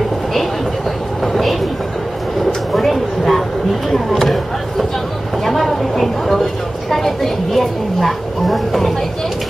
お出口は右側です。山手線と地下鉄日比谷線はお乗り換えです。